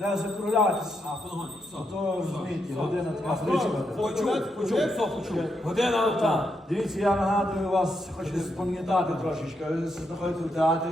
Треба закруглятися. А, полегоньку. То розумієте, година така причина. Почув, почув, все, почув. Година ота. Дивіться, я нагадую вас, хочу спам'ятати трошечки. Ви знаходите в театрі,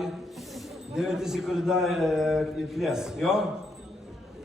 дивитеся е, п'єс. Йо?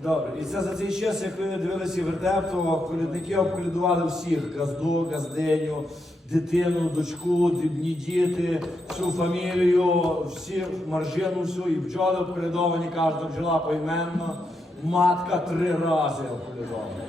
Добре. І це за цей час, як ви дивилися вертеп, то колядники обколядували всіх: газду, газденю, дитину, дочку, дрібні діти, всю фамілію, всі маржину всю, і бджоли обколядовані, кожна бджола поіменно. Матка три рази обколядована.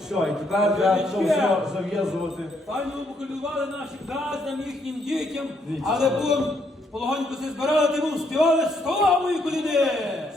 Все, і тепер треба це все зав'язувати. Файно поколювали нашим газдам, їхнім дітям, але будемо полегоньку се збирали, де будемо співали столової коліди.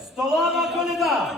Столова коляда!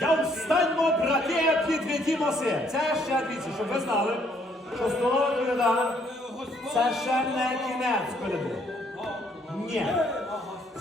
Я встаньмо, брати, підведімося! Це ще дивіться, щоб ви знали, що столова коляда це ще не кінець коляди. Ні.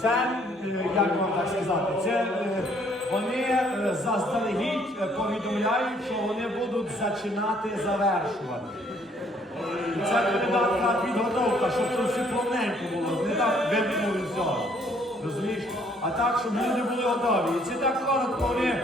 Це, е, як вам так сказати, це е, вони е, заздалегідь повідомляють, що вони будуть починати завершувати. Це така підготовка, щоб це все плавненько було, не так вимкнули все. Розумієш? А так, щоб люди були готові. І це так коротко вони,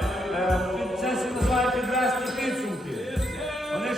це називає підвести підсумки.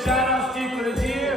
Ще раз тій коляді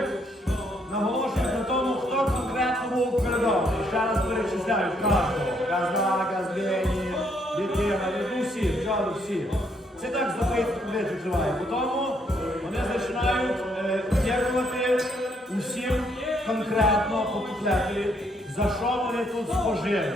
наголошують на тому, хто конкретно був передовий. Ще раз перечисляють кожного. Газда, газдені, дитина, всі, бджоли всі. Це так запитку триває. Потім вони починають е, дякувати усім конкретно по куплеті, за що вони тут спожили.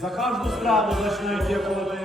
За кожну страву починають дякувати,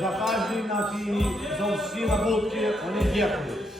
за кожний напій, за всі набутки вони дякують.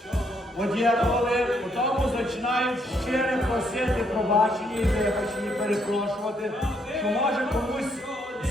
Подякували, потім починають щиро просити пробачення і вибачення, перепрошувати, що може комусь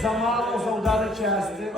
замало завдали чести,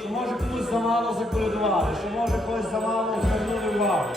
що може комусь замало заколядували, що може когось замало звернули увагу.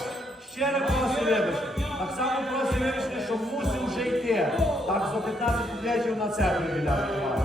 Щиро просить вибачення. Так само просить вибачення, що мусимо вже йти. Так за 15 куплетів на це увагу.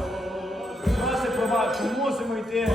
Просить пробачення, що мусимо йти.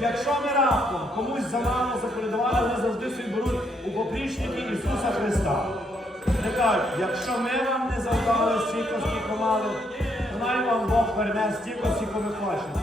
Якщо ми раптом комусь замало заколядували, вони завжди собі беруть у попрічники Ісуса Христа. Вони кажуть, якщо ми вам не завдали стільки, скільки мали, то най вам Бог верне ми хочемо.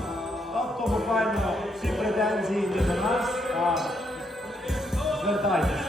Тобто буквально всі претензії не до нас, а звертайтеся.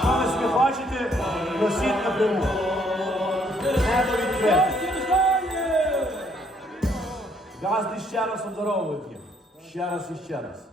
Що ви хочете, просіть напряму. Небо відкрите. Всім знає! Газди ще раз обдаровують їх. Ще раз і ще раз.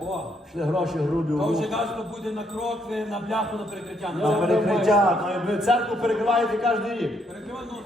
О, Пішли гроші грубі то вже газко буде на крокви, на бляху, на перекриття. На перекриття. Ну, ви церкву перекриваєте кожен рік. Перекривай, ну.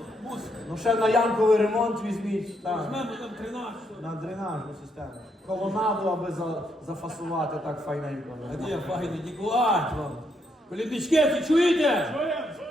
Ну ще на ямковий ремонт візьміть. Так. Візьмемо там 13. На дренажну систему. Колонаду, аби за, зафасувати так файненько. А де файний дікувати вам? Коліднички, ви чуєте?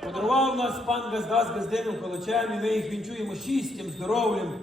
Подарував нас пан Газда з Газдином Колочем, і ми їх вінчуємо щастям, здоров'ям.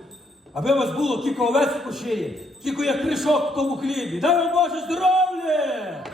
Аби вас було тільки овець по шиї, тільки як кришок в тому хлібі. Дай вам Боже здоров'я!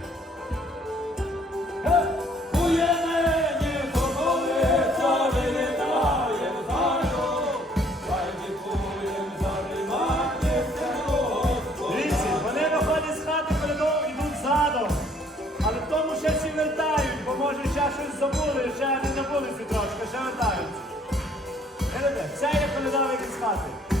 Це як коли дали від хати.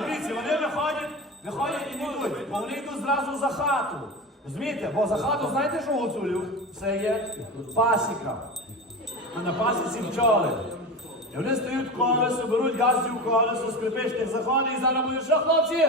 Дивіться, вони виходять, виходять і не йдуть, бо вони йдуть зразу за хату. Розумієте? Бо за хату, знаєте, що гуцулів? Це є пасіка. А на пасіці пчоли. І вони стають колесо, беруть газів колесо, скрипичних заходи і зараз будуть що, хлопці?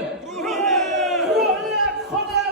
Ходи!